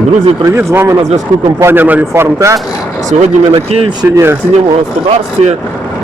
Друзі, привіт! З вами на зв'язку компанія Navifarm Tech. Сьогодні ми на Київщині в сіньому господарстві.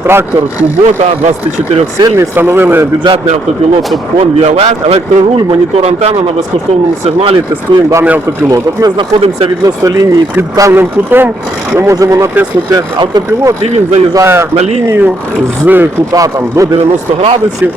Трактор Кубота 24 сильний. Встановили бюджетний автопілот Topcon Violet. Електроруль, монітор антенна на безкоштовному сигналі. Тестуємо даний автопілот. От ми знаходимося відносно лінії під певним кутом. Ми можемо натиснути автопілот і він заїжджає на лінію з кута там, до 90 градусів.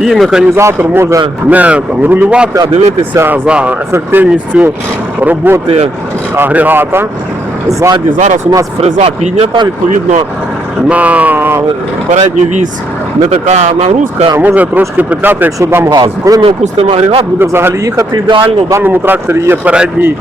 І механізатор може не там, рулювати, а дивитися за ефективністю роботи агрегата. Ззаді зараз у нас фреза піднята, відповідно на передню вісь не така нагрузка, може трошки петляти, якщо дам газу. Коли ми опустимо агрегат, буде взагалі їхати ідеально. В даному тракторі є передній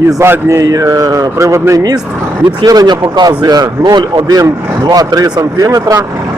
і задній е, приводний міст. Відхилення показує 0, 1, 2, 3 см,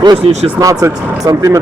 точність 16 см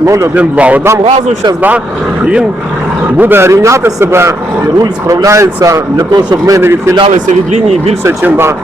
0, 1, 2. От газу зараз, да, він буде рівняти себе, руль справляється для того, щоб ми не відхилялися від лінії більше, ніж на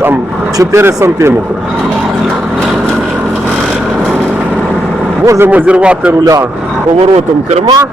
там, 4 см. Можемо зірвати руля поворотом керма,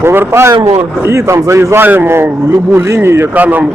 повертаємо і там заїжджаємо в будь-яку лінію, яка нам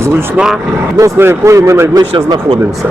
зручна, відносно якої ми найближче знаходимося.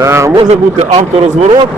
Е, може бути авторозворот,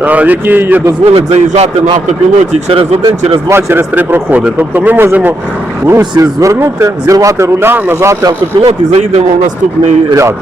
е, який дозволить заїжджати на автопілоті через один, через два, через три проходи. Тобто ми можемо в русі звернути, зірвати руля, нажати автопілот і заїдемо в наступний ряд.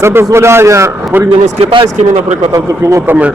Це дозволяє порівняно з китайськими, наприклад, автопілотами.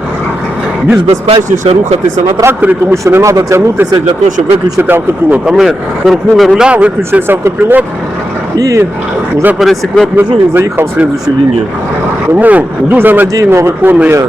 Більш безпечніше рухатися на тракторі, тому що не треба тягнутися для того, щоб виключити автопілот. А ми торкнули руля, виключився автопілот і вже пересікли от межу, він заїхав в слідчу лінію. Тому дуже надійно виконує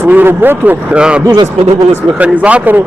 свою роботу. Е, Дуже сподобалось механізатору.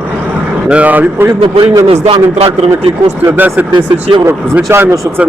Е, Відповідно, порівняно з даним трактором, який коштує 10 тисяч євро, звичайно, що це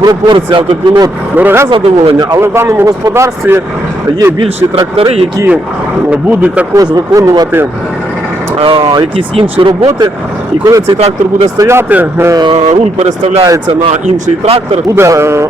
пропорції автопілот дороге задоволення, але в даному господарстві є більші трактори, які будуть також виконувати е, якісь інші роботи. І коли цей трактор буде стояти, е, руль переставляється на інший трактор, буде е,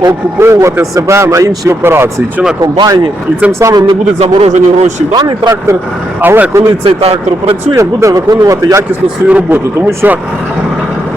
окуповувати себе на інші операції чи на комбайні. І цим самим не будуть заморожені гроші в даний трактор. Але коли цей трактор працює, буде виконувати якісно свою роботу, тому що.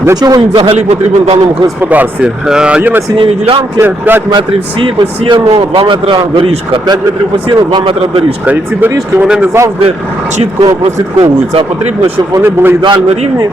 Для чого він взагалі потрібен в даному господарстві? Е, є насіннєві ділянки, 5 метрів сі посіяно, 2 метри доріжка. 5 метрів посіяно, 2 метри доріжка. І ці доріжки вони не завжди чітко прослідковуються, а потрібно, щоб вони були ідеально рівні.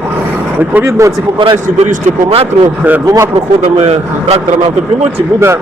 Відповідно, ці поперечні доріжки по метру е, двома проходами трактора на автопілоті буде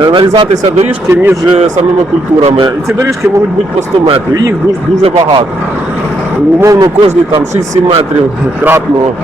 е, нарізатися доріжки між е, самими культурами. І ці доріжки можуть бути по 100 метрів. Їх дуже, дуже багато умовно кожні там 6-7 метрів кратно.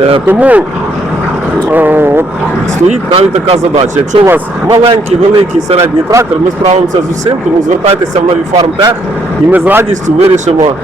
Е, Тому е, стоїть навіть така задача. Якщо у вас маленький, великий, середній трактор, ми справимося з усім, тому звертайтеся в Navifarm Tech і ми з радістю вирішимо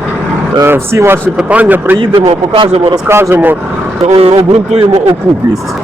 е, всі ваші питання, приїдемо, покажемо, розкажемо, обґрунтуємо окупність.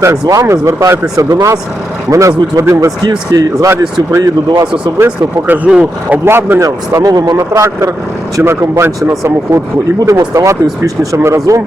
Tech з вами, звертайтеся до нас. Мене звуть Вадим Васьківський. З радістю приїду до вас особисто, покажу обладнання, встановимо на трактор, чи на комбайн, чи на самоходку, і будемо ставати успішнішими разом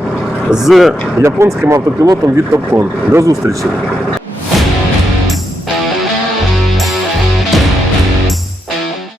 з японським автопілотом від Топкон. До зустрічі!